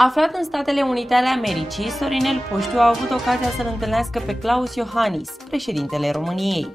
Aflat în Statele Unite ale Americii, Sorinel Puștiu a avut ocazia să-l întâlnească pe Claus Iohannis, președintele României.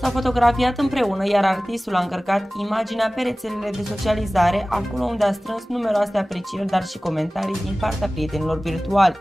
S-au fotografiat împreună, iar artistul a încărcat imaginea pe rețelele de socializare, acolo unde a strâns numeroase aprecieri, dar și comentarii din partea prietenilor virtuali.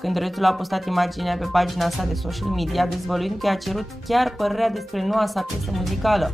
Cântărețul a postat imaginea pe pagina sa de social media, dezvăluind că a cerut chiar părerea despre noua sa piesă muzicală.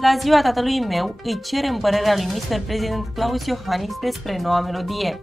La ziua tatălui meu îi cerem părerea lui Mr. President Claus Iohannis despre noua melodie.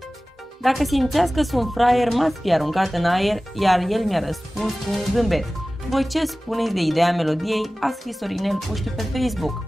Dacă simțeați că sunt fraier, m-ați fi aruncat în aer, iar el mi-a răspuns cu un zâmbet. Voi ce spuneți de ideea melodiei? A scris Sorinel Puștiu pe Facebook.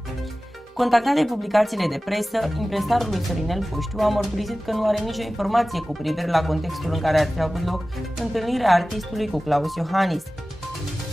Contactat de publicațiile de presă, impresarul lui Sorinel Puștiu a mărturisit că nu are nicio informație cu privire la contextul în care ar fi avut loc întâlnirea artistului cu Claus Iohannis.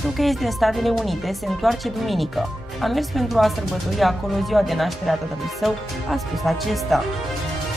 Știu că este în Statele Unite, se întoarce duminică. A mers pentru a sărbători acolo ziua de naștere a tatălui său, a spus acesta.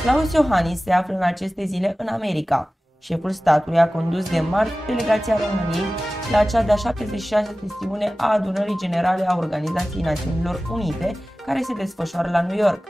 Claus Iohannis se află în aceste zile în America. Șeful statului a condus de marți delegația României la cea de-a 76 sesiune a adunării generale a Organizației Națiunilor Unite, care se desfășoară la New York.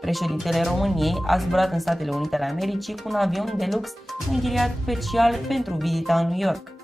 Președintele României a zburat în Statele Unite ale Americii cu un avion de lux închiriat special pentru vizita în New York.